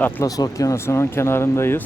Atlas Okyanusu'nun kenarındayız.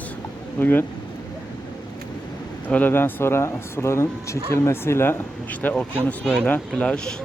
Bugün öğleden sonra suların çekilmesiyle işte okyanus böyle plaj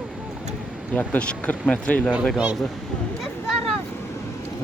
yaklaşık 40 metre ileride kaldı.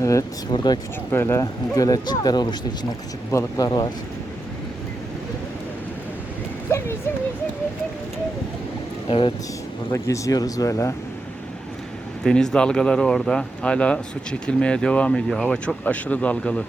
Evet burada küçük böyle göletçikler oluştu içinde küçük balıklar var. Evet burada geziyoruz böyle. Deniz dalgaları orada. Hala su çekilmeye devam ediyor. Hava çok aşırı dalgalı.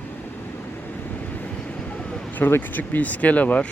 Şurada küçük bir iskele var.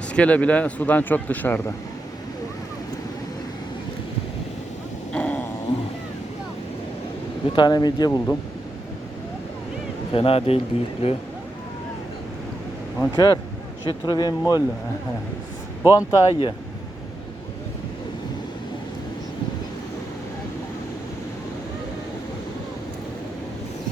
İskele bile sudan çok dışarıda. Bir tane midye buldum. Fena değil büyüklüğü. Trouvé une moule. Bonne taille.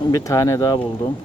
Bir tane daha buldum.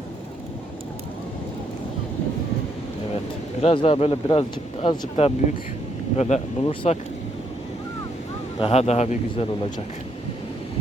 Evet. Biraz daha böyle birazcık azıcık daha büyük böyle bulursak daha daha bir güzel olacak.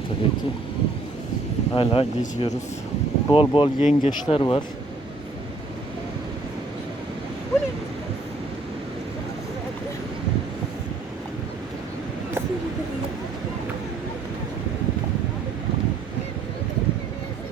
Tabii ki. Hala geziyoruz. Bol bol yengeçler var.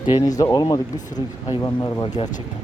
Denizde olmadık bir sürü hayvanlar var gerçekten.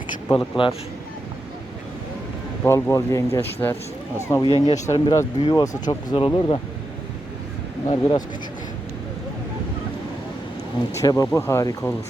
Küçük balıklar, bol bol yengeçler. Aslında bu yengeçlerin biraz büyüğü olsa çok güzel olur da bunlar biraz küçük. Bunun Kebabı harika olur.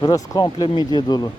Burası komple midye dolu.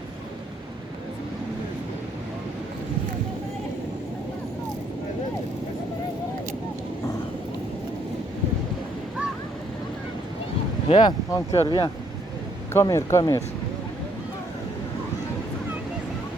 Viens, mon cœur, viens. Come here, come here.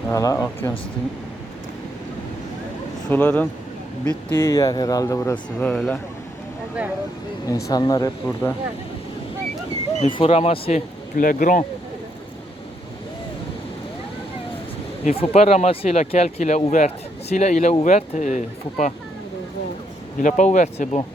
Valla okyanustayım. Suların bittiği yer herhalde burası böyle. İnsanlar hep burada. Il faut ramasser le grand. Il faut pas ramasser laquelle qu'il a ouverte. Si là il est ouverte, il faut pas. Il a pas ouverte, c'est bon.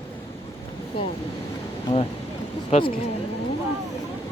Ouais. Parce que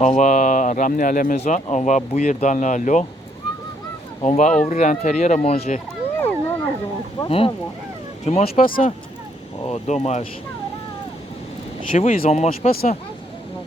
on va ramener à la maison, on va bouillir dans la l'eau. On va ouvrir l'intérieur à manger. Non, non, je mange pas Hmm? ça, moi. Tu manges pas ça Oh, dommage. Chez vous, ils en mangent pas ça Non.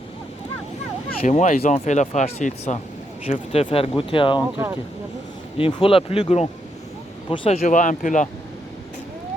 Chez moi, ils ont fait la farcie de ça. Je vais te faire goûter à- en Turquie. Il me faut la plus grande. Pour ça, je vais un peu là.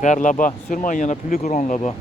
Vers là-bas. Sûrement, il y en a plus grand là-bas.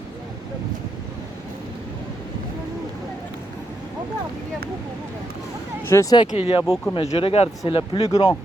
Regarde, il y a beaucoup, regarde. Je sais qu'il y a beaucoup, mais je regarde, c'est la plus grand.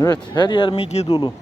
Evet, her yer midye dolu.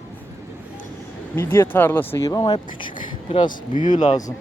Midye tarlası gibi ama hep küçük. Biraz büyüğü lazım.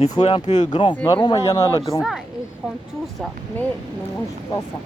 Il faut un peu grand. Normalement, il y en a la mangent grand. ça, ils font tout ça, mais ne mangent pas ça.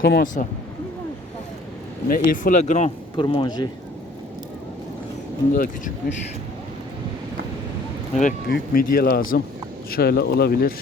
Comment ça. Mais il faut la grand pour manger. Bunda da küçükmüş. Evet büyük midye lazım. Şöyle olabilir.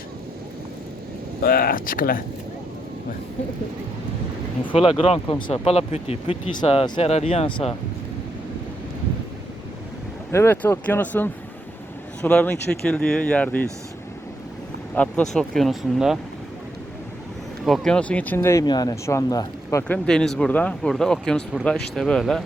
Ah, çık lan. Il faut la grande comme ça, pas la petite. Petit ça sert à rien ça. Evet okyanusun sularının çekildiği yerdeyiz. Atlas Okyanusu'nda. Okyanusun içindeyim yani şu anda. Bakın deniz burada, burada okyanus burada işte böyle.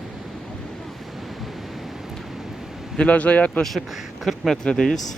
Plaja yaklaşık 40 metredeyiz.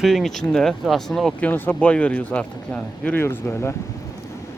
Suyun içinde aslında okyanusa boy veriyoruz artık yani. Yürüyoruz böyle.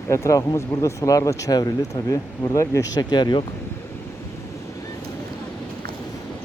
Etrafımız burada sularla çevrili tabi. Burada geçecek yer yok.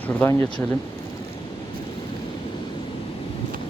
Şuradan geçelim.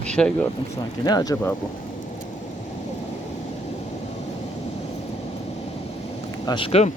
Bir şey gördüm sanki. Ne acaba bu? Aşkım.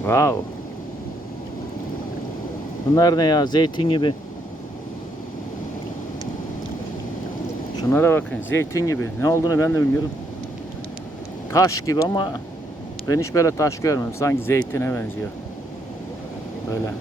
Wow. Bunlar ne ya? Zeytin gibi. Şunlara bakın zeytin gibi. Ne olduğunu ben de bilmiyorum. Taş gibi ama ben hiç böyle taş görmedim. Sanki zeytine benziyor. Böyle.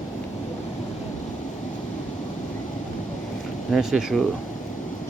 Neyse şu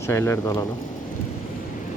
şeyleri de alalım.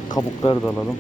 Kabukları da alalım.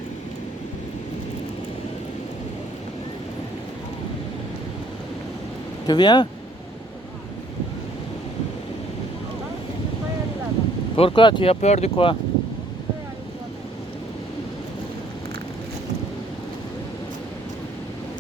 Tu viens? Pourquoi tu as peur de quoi?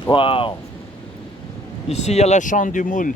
Waouh Ici il y a la chambre du moule.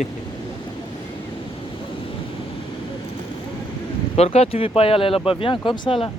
Pourquoi tu veux pas y aller là-bas? Viens comme ça là.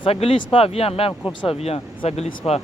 Ça glisse pas, viens même comme ça, viens. Ça glisse pas.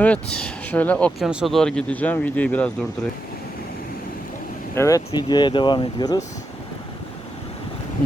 Evet, şöyle okyanusa doğru gideceğim. Videoyu biraz durdurayım. Evet, videoya devam ediyoruz.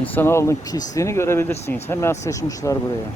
İnsanoğlunun pisliğini görebilirsiniz. Hemen seçmişler buraya.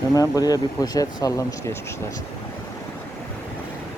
Hemen buraya bir poşet sallamış geçmişler.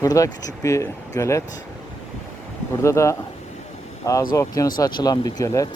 Burada küçük bir gölet. Burada da ağzı okyanusa açılan bir gölet.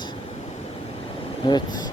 Evet,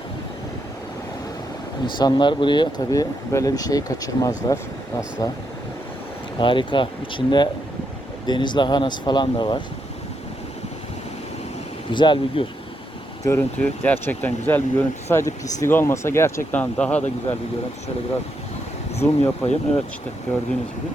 İnsanlar buraya tabii böyle bir şeyi kaçırmazlar asla. Harika. İçinde deniz lahanası falan da var. Güzel bir gür. Görüntü gerçekten güzel bir görüntü. Sadece pislik olmasa gerçekten daha da güzel bir görüntü. Şöyle biraz zoom yapayım. Evet işte gördüğünüz gibi.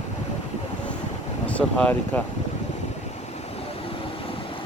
Nasıl harika.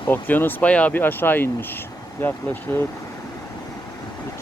Okyanus bayağı bir aşağı inmiş. Yaklaşık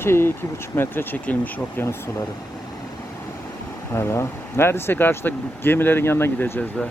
2-2,5 metre çekilmiş okyanus suları. Hala. Neredeyse karşıda gemilerin yanına gideceğiz de.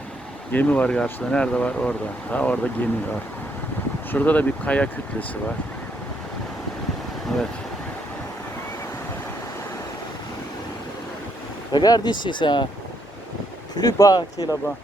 Gemi var karşıda. Nerede var? Orada. Ha orada gemi var. Şurada da bir kaya kütlesi var. Evet. C'est plus bas que là-bas.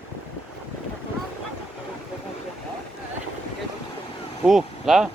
Où Là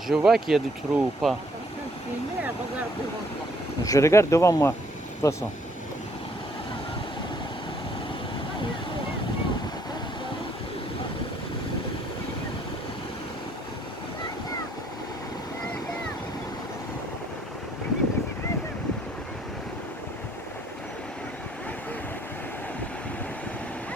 Je vois qu'il y a des trous ou pas. Je regarde devant moi, de toute façon.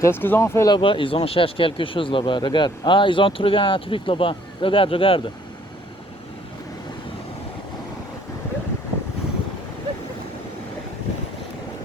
Qu'est-ce qu'ils ont fait là-bas? Ils ont cherché quelque chose là-bas, regarde. Ah, ils ont trouvé un truc là-bas. Regarde, regarde.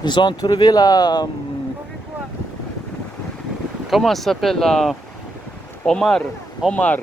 Ils ont trouvé la... hum, Comment ça s'appelle la... Omar. Omar.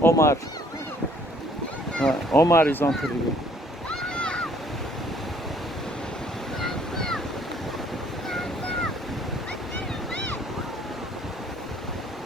Omar. Omar, ils ont trouvé.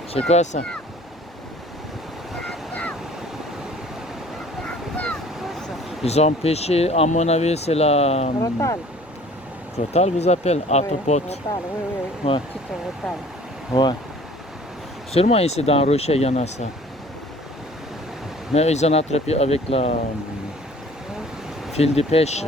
C'est quoi ça? Ils ont pêché, à mon avis, c'est la... hum, Rotal. Total vous appelle Autopote. Rotal, oui, oui. Ouais. Ouais. Sûrement ici dans Rocher, il y en a ça. Mais ils ont attrapé avec la hum, fil de pêche.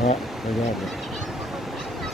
Ouais, regarde.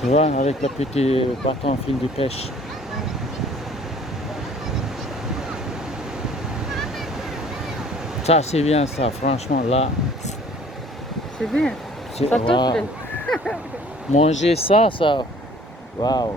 Tu vois, avec le petit bâton fil de pêche. Ça, c'est bien ça, franchement, là. C'est bien. c'est- Ça te plaît Manger ça, ça. Waouh.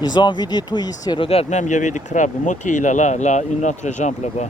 Ils ont vidé tout ici. Regarde, même il y avait des crabes. Moti, il a là, là, une autre jambe là-bas.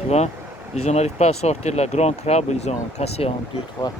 Tu vois? Ils n'arrivent pas à sortir la grande crabe. Ils ont cassé en deux, trois.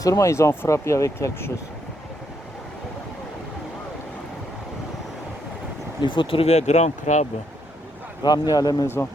Sûrement, ils ont frappé avec quelque chose. Il faut trouver un grand crabe. Ramener à la maison.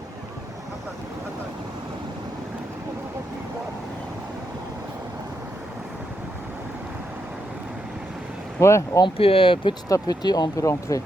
Ouais, on peut euh, petit à petit, on peut rentrer.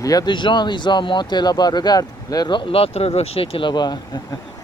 Il y a des gens, ils ont monté là-bas, regarde, l'autre rocher qui est là-bas.